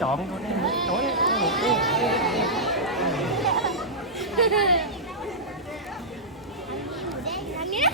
จองเขาได้โอ้ยโอ้ยโอ้ยโอ้ยโอ้ย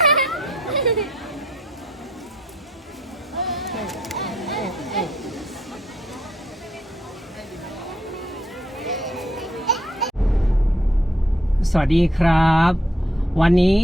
ทางสวัสดีครับ วันนี้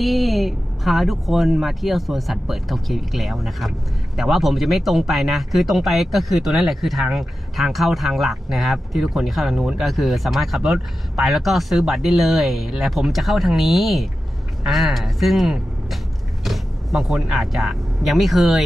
พาทุกคนมาเที่ยวสวนสัตว์เปิดเขาเขียวอีกแล้วนะครับ แต่ว่าผมจะไม่ตรงไปนะ คือตรงไปก็คือตัวนั้นแหละคือทางทางเข้าทางหลักนะครับ ที่ทุกคนที่เข้าทางนู้นก็คือสามารถขับรถไปแล้วก็ซื้อบัตรได้เลย และผมจะเข้าทางนี้ อ่า ซึ่งบางคนอาจจะยังไม่เคย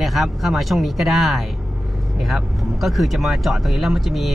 นี่ยครับ เข้ามาช่องนี้ก็ได้นี่ครับผมก็คือจะมาจอดตรงนี้แล้วมันจะมี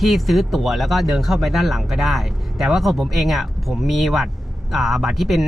ที่ซื้อตั๋วแล้วก็เดินเข้าไปด้านหลังก็ได้ แต่ว่าของผมเองอะผมมีบัตรอ่าบัตรที่เป็น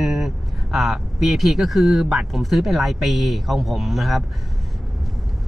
VIP ก็คือบัตรผมซื้อเป็นรายปีของผมนะครับ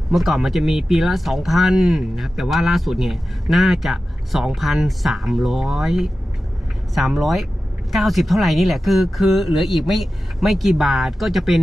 เมื่อก่อนมันจะมีปีละ 2,000 นะครับ แต่ว่าล่าสุดเนี่ยน่าจะ 2,300 390 เท่าไหร่นี่แหละ คือคือเหลืออีกไม่ไม่กี่บาทก็จะเป็น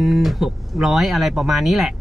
600 อะไรประมาณนี้แหละ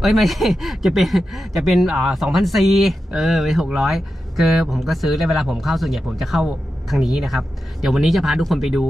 เอ้ยไม่ใช่จะเป็นจะเป็นอ่าสองพันซีเออไปหกร้อยคือผมก็ซื้อในเวลาผมเข้าส่วนใหญ่ผมจะเข้า ทางนี้นะครับ เดี๋ยววันนี้จะพาทุกคนไปดู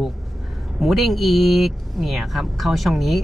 หมูเด้งอีกเนี่ยครับ เข้าช่องนี้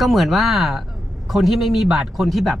ก็เหมือนว่าคนที่ไม่มีบัตรคนที่แบบ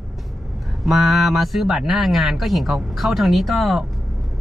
มามาซื้อบัตรหน้างาน ก็เห็นเขาเข้าทางนี้ก็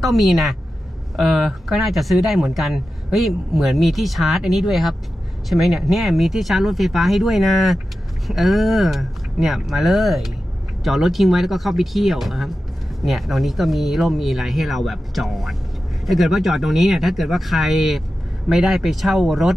ก็มีนะเออก็น่าจะซื้อได้เหมือนกันเฮ้ยเหมือนมีที่ชาร์จอันนี้ด้วยครับ ใช่ไหมเนี่ยเนี่ยมีที่ชาร์จรถไฟฟ้าให้ด้วยนะ เออ เนี่ยมาเลย จอดรถทิ้งไว้แล้วก็เข้าไปเที่ยวนะครับ เนี่ยตรงนี้ก็มีร่มมีอะไรให้เราแบบจอด ถ้าเกิดว่าจอดตรงนี้เนี่ยถ้าเกิดว่าใครไม่ได้ไปเช่ารถ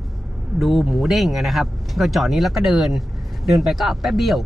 ดูหมูเด้งนะครับ ก็จอดนี้แล้วก็เดิน เดินไปก็แป๊บเดียว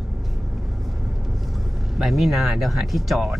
ใบไม่นานเดี๋ยวหาที่จอด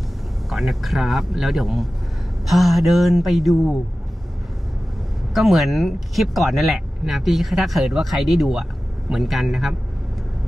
ก่อนนะครับ แล้วเดี๋ยวพาเดินไปดู ก็เหมือนคลิปก่อนนั่นแหละนะที่ถ้าเกิดว่าใครได้ดูอะเหมือนกันนะครับ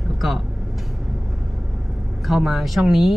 แล้วก็ เข้ามาช่องนี้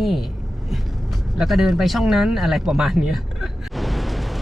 แล้วก็เดินไปช่องนั้นอะไรประมาณเนี้ย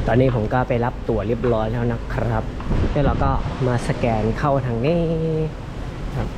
ตอนนี้ผมก็ไปรับตั๋วเรียบร้อยแล้วนะครับแล้วเราก็มาสแกนเข้าทางนี้ครับ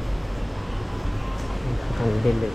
ทางนี้ได้เลย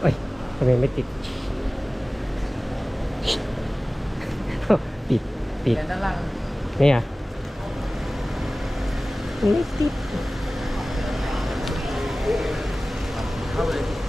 เอ้ยทำไมไม่ติดปิดปิดนล่างเนี่ยไม่ติดเข้าเลย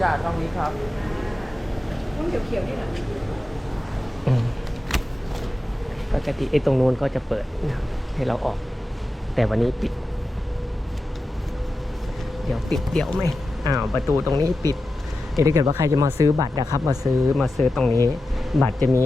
จ้าตรงนี้ครับอืมปกติไอ้ตรงนู้นก็จะเปิดนะครับให้เราออก แต่วันนี้ปิด เดี๋ยวปิดเดี๋ยวไม่อ้าวประตูตรงนี้ปิดเดี๋ยวถ้าเกิดว่าใครจะมาซื้อบัตรนะครับ มาซื้อมาซื้อตรงนี้ บัตรจะมี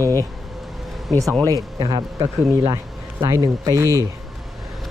มีสองเลทนะครับ ก็คือมีรายรายหนึ่งปี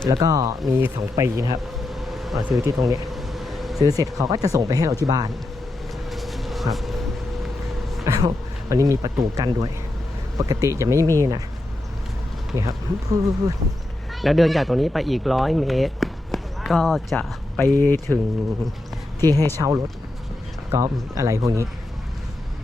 แล้วก็มีสองปีนะครับมาซื้อที่ตรงเนี้ย ซื้อเสร็จเขาก็จะส่งไปให้เราที่บ้านครับอ้าววันนี้มีประตูกันด้วย ปกติจะไม่มีนะนี่ครับพูดแล้วเดินจากตรงนี้ไปอีกร้อยเมตร ก็จะไปถึงที่ให้เช่ารถกอล์ฟอะไรพวกนี้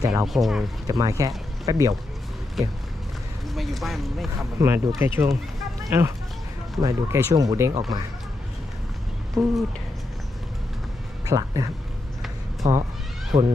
แต่เราคงจะมาแค่แป๊บเดียวมาอยู่บ้านไม่ทำมันมาดูแค่ช่วงเอ้ามาดูแค่ช่วงหมูเด้งออกมาพูด ผลักนะครับ เพราะคน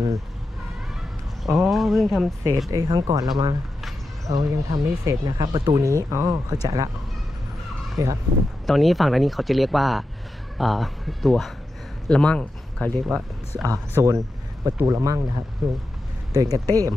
อ๋อเพิ่งทำเสร็จไอ้ครั้งก่อนเรามาเรายังทำไม่เสร็จนะครับ ประตูนี้อ๋อเข้าใจละนี่ครับตอนนี้ฝั่งด้านนี้เขาจะเรียกว่าตัวละมั่งเขาเรียกว่าอ่าโซนประตูละมั่งนะครับเดินกันเต็ม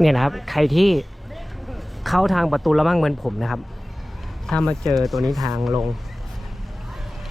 เนี่ยนะครับ ใครที่เข้าทางประตูละมั่งเหมือนผมนะครับ ถ้ามาเจอตัวนี้ทางลง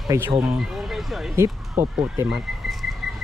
ไปชมฮิปโปโปเตมัส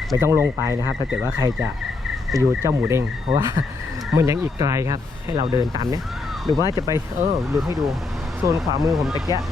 ไม่ต้องลงไปนะครับ ถ้าเกิดว่าใครจะไปอยู่เจ้าหมูเด้งเพราะว่ามันยังอีกไกลครับ ให้เราเดินตามเนี้ยหรือว่าจะไปเออลืมให้ดูโซนขวามือผมตะเกียะ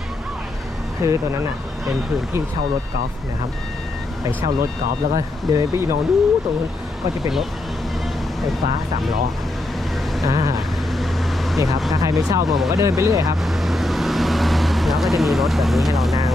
คือตัวนั้นอะ เป็นพื้นที่เช่ารถกอล์ฟนะครับ ไปเช่ารถกอล์ฟแล้วก็เดินไปอีกหนองนู้นตรงนู้นก็จะเป็นรถไฟฟ้าสามล้ออ่านี่ครับถ้าใครไม่เช่ามาผมก็เดินไปเรื่อยครับ แล้วก็จะมีรถแบบนี้ให้เรานั่ง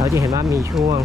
เราจะเห็นว่ามีช่วง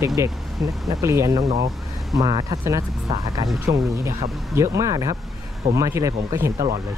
เด็กๆนักเรียนน้องๆ มาทัศนศึกษากันช่วงนี้นะครับ เยอะมากนะครับ ผมมาที่ไรผมก็เห็นตลอดเลย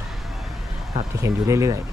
ครับจะเห็นอยู่เรื่อยๆ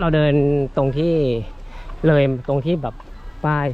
เราเดินตรงที่เลยตรงที่แบบป้าย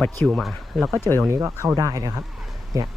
บัตรคิวมา เราก็เจอตรงนี้ก็เข้าได้นะครับ เนี่ย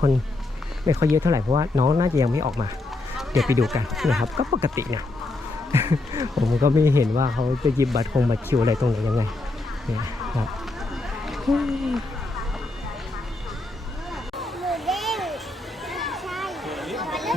คนไม่ค่อยเยอะเท่าไหร่เพราะว่าน้องน่าจะยังไม่ออกมา เดี๋ยวไปดูกันนะครับ ก็ปกตินะ ผมก็ไม่เห็นว่าเขาจะยิบบัตรคงบัตรคิวอะไรตรงไหนยังไงเนี่ยครับหมูเด้งใช่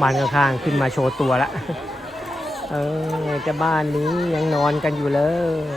บ้านข้างๆขึ้นมาโชว์ตัวละเออจะบ้านนี้ยังนอนกันอยู่เล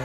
ย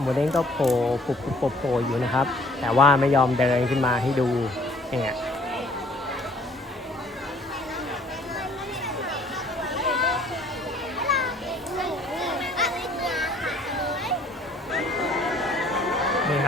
หมูเด้งก็โผล่ปุบปุบโผล่อยู่นะครับ แต่ว่าไม่ยอมเดินขึ้นมาให้ดูเนี่ย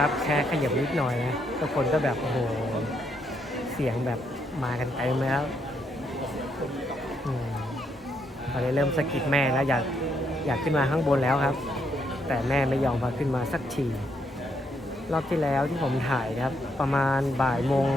ครับ แค่ขยับนิดหน่อยนะทุกคนก็แบบโอ้โหเสียงแบบมากันเต็มแล้วอืมตอนนี้เริ่มสะกิดแม่แล้วอยากอยากขึ้นมาข้างบนแล้วครับ แต่แม่ไม่ยอมพาขึ้นมาสักทีรอบที่แล้วที่ผมถ่ายครับ ประมาณบ่ายโมง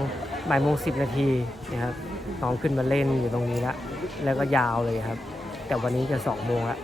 บ่ายโมงสิบนาทีนะครับน้องขึ้นมาเล่นอยู่ตรงนี้แล้วแล้วก็ยาวเลยครับ แต่วันนี้จะสองโมงละ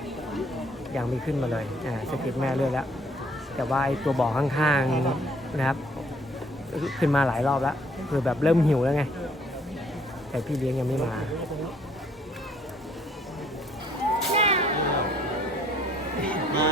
ยังไม่ขึ้นมาเลยอ่าสะกิดแม่เรื่อยแล้ว แต่ว่าไอ้ตัวบ่อข้างๆนะครับ ขึ้นมาหลายรอบแล้วคือแบบเริ่มหิวแล้วไง แต่พี่เลี้ยงยังไม่มา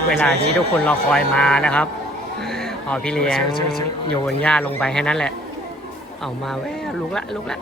เวลาที่ทุกคนรอคอยมานะครับพอพี่เลี้ยงโยนหญ้าลงไปแค่นั้นแหละ เอามาแววลุกละลุกละ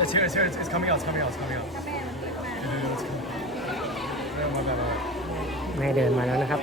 It's here, it's here, it's, it's coming out, it's coming out, it's coming out. It's coming. Yeah, my bad, my bad. แม่เดินมาแล้วนะครับ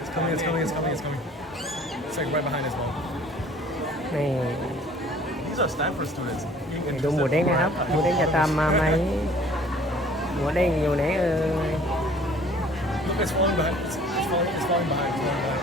It's coming, it's coming, it's coming, it's coming. It's like right behind as well. นี่ These are Stanford students. Being ไหนดูหมูเด้งนะครับ หมูเด้งจะตามมาไหม หมูเด้งอยู่ไหนเอ่ย Look, it's falling behind. It's, it's falling, it's falling behind, it's falling behind.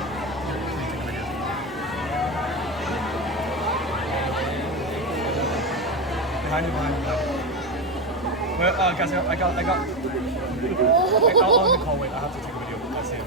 Behind you, behind you, behind you. Well, uh, guys, I got, I got, I got, I got on the call. Wait, I have to take a video. That's it.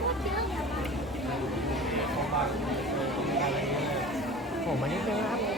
ผมมานิดนึงนะครับ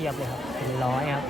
เทียบเลยครับ เป็นร้อยครับ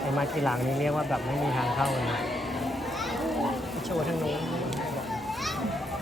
ไอ้มาทีหลังนี่เรียกว่าแบบไม่มีทางเข้าเลยนะโชว์ทางโน้น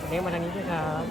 เลี้ยงมาทางนี้ด้วยครับ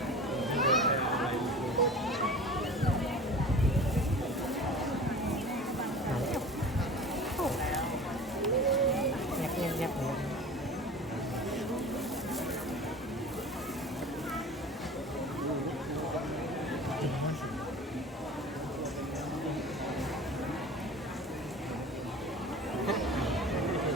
แยบแยบแยบเลยอืม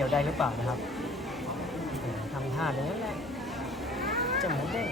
หรือว่าเคี้ยวได้หรือเปล่านะครับทำท่าอย่างนั้นแหละจะหมูเด้ง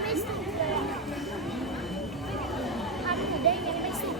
ไม่สุกเลยทำหมูเด้งยังไม่สุก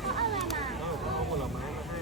เขาเอาอะไรมาเอาผลไม้มาให้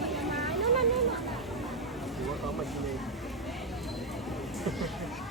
ผลไม้นู่นนั่นนี่น่ะหรือว่าเขามากินเอง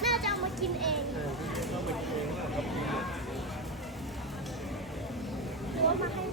น่าจะเอามากินเองหรือว่ามาให้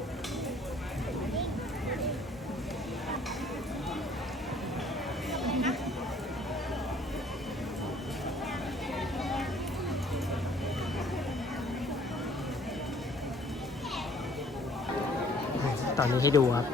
ตอนนี้ให้ดูครับ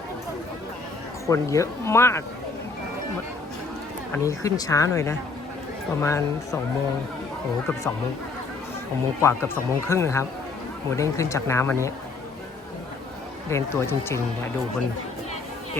คนเยอะมาก อันนี้ขึ้นช้าหน่อยนะ ประมาณสองโมงโอ้โหเกือบสองโมงสองโมงกว่าเกือบสองโมงครึ่งนะครับ หมูเด้งขึ้นจากน้ำวันนี้เรียนตัวจริงๆนี่ยดูบน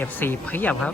FC เพียบครับ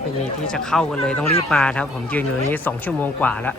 ไม่มีที่จะเข้ากันเลยต้องรีบมาครับ ผมยืนอยู่นี้สองชั่วโมงกว่าแล้ว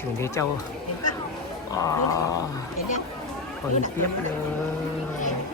ถึงที่เจ้าอ๋อคนเพียบเลย